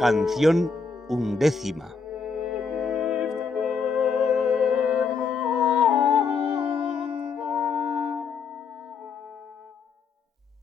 Canción undécima.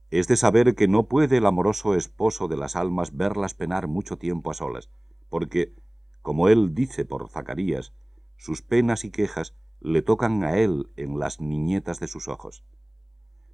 Es de saber que no puede el amoroso esposo de las almas verlas penar mucho tiempo a solas, porque, como él dice por Zacarías, sus penas y quejas le tocan a él en las niñetas de sus ojos.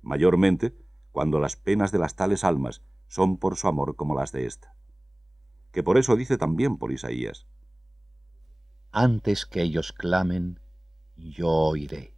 Mayormente, cuando las penas de las tales almas son por su amor como las de ésta. Que por eso dice también por Isaías. Antes que ellos clamen, yo oiré.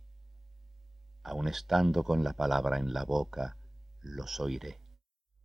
Aun estando con la palabra en la boca, los oiré.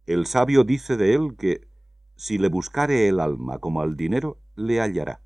El sabio dice de él que, si le buscare el alma como al dinero, le hallará.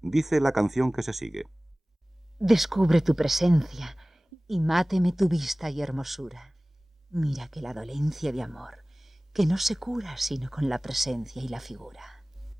Dice la canción que se sigue. Descubre tu presencia y máteme tu vista y hermosura. Mira que la dolencia de amor, que no se cura sino con la presencia y la figura.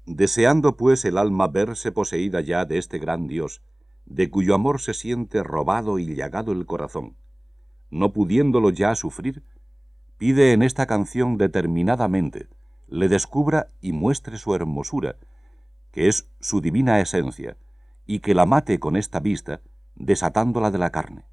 Deseando pues el alma verse poseída ya de este gran Dios, de cuyo amor se siente robado y llagado el corazón, no pudiéndolo ya sufrir, pide en esta canción determinadamente le descubra y muestre su hermosura, que es su divina esencia, y que la mate con esta vista, desatándola de la carne.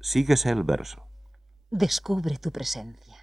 Síguese el verso. Descubre tu presencia.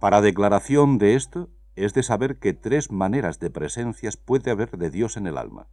Para declaración de esto, es de saber que tres maneras de presencias puede haber de Dios en el alma.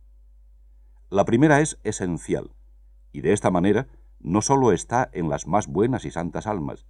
La primera es esencial, y de esta manera no sólo está en las más buenas y santas almas,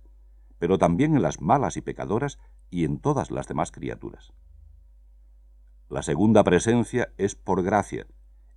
pero también en las malas y pecadoras y en todas las demás criaturas. La segunda presencia es por gracia,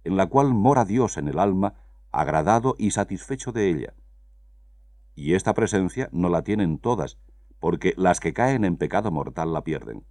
en la cual mora Dios en el alma, agradado y satisfecho de ella. Y esta presencia no la tienen todas, porque las que caen en pecado mortal la pierden.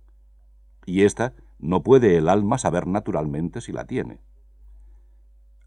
Y esta no puede el alma saber naturalmente si la tiene.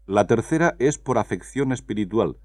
La tercera es por afección espiritual,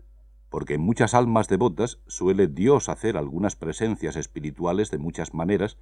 porque en muchas almas devotas suele Dios hacer algunas presencias espirituales de muchas maneras,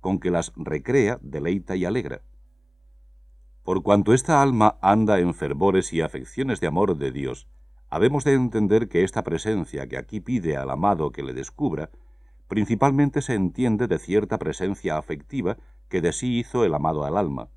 con que las recrea, deleita y alegra. Por cuanto esta alma anda en fervores y afecciones de amor de Dios, habemos de entender que esta presencia que aquí pide al amado que le descubra, principalmente se entiende de cierta presencia afectiva que de sí hizo el amado al alma,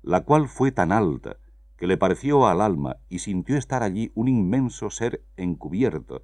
la cual fue tan alta, que le pareció al alma y sintió estar allí un inmenso ser encubierto,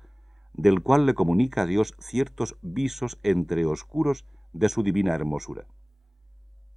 del cual le comunica a Dios ciertos visos entre oscuros de su divina hermosura.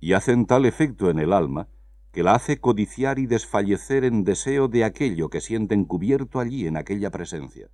Y hacen tal efecto en el alma, que la hace codiciar y desfallecer en deseo de aquello que siente encubierto allí en aquella presencia.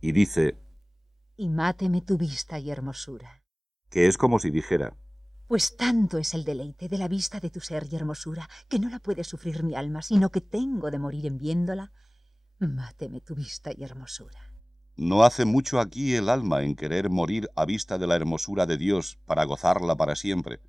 Y dice, Y máteme tu vista y hermosura. Que es como si dijera, pues tanto es el deleite de la vista de tu ser y hermosura, que no la puede sufrir mi alma, sino que tengo de morir en viéndola. Máteme tu vista y hermosura. No hace mucho aquí el alma en querer morir a vista de la hermosura de Dios para gozarla para siempre.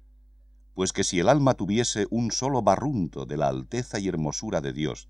Pues que si el alma tuviese un solo barrunto de la alteza y hermosura de Dios,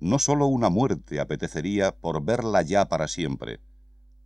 no sólo una muerte apetecería por verla ya para siempre,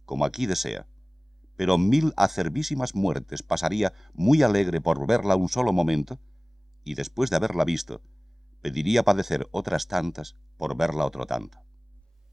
como aquí desea, pero mil acervísimas muertes pasaría muy alegre por verla un solo momento, y después de haberla visto, pediría padecer otras tantas por verla otro tanto.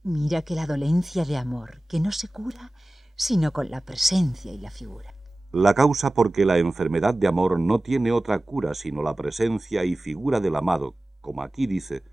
Mira que la dolencia de amor, que no se cura, sino con la presencia y la figura. La causa porque la enfermedad de amor no tiene otra cura sino la presencia y figura del amado, como aquí dice,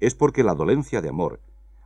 es porque la dolencia de amor,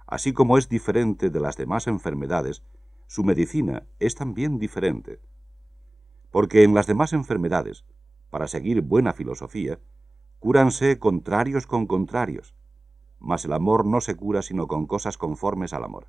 así como es diferente de las demás enfermedades, su medicina es también diferente. Porque en las demás enfermedades, para seguir buena filosofía, cúranse contrarios con contrarios, mas el amor no se cura sino con cosas conformes al amor.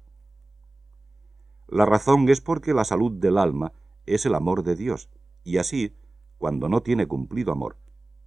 La razón es porque la salud del alma es el amor de Dios, y así, cuando no tiene cumplido amor,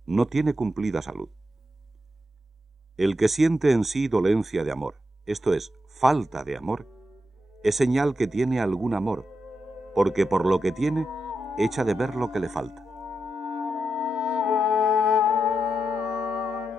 no tiene cumplida salud. El que siente en sí dolencia de amor, esto es, falta de amor, es señal que tiene algún amor, porque por lo que tiene, echa de ver lo que le falta.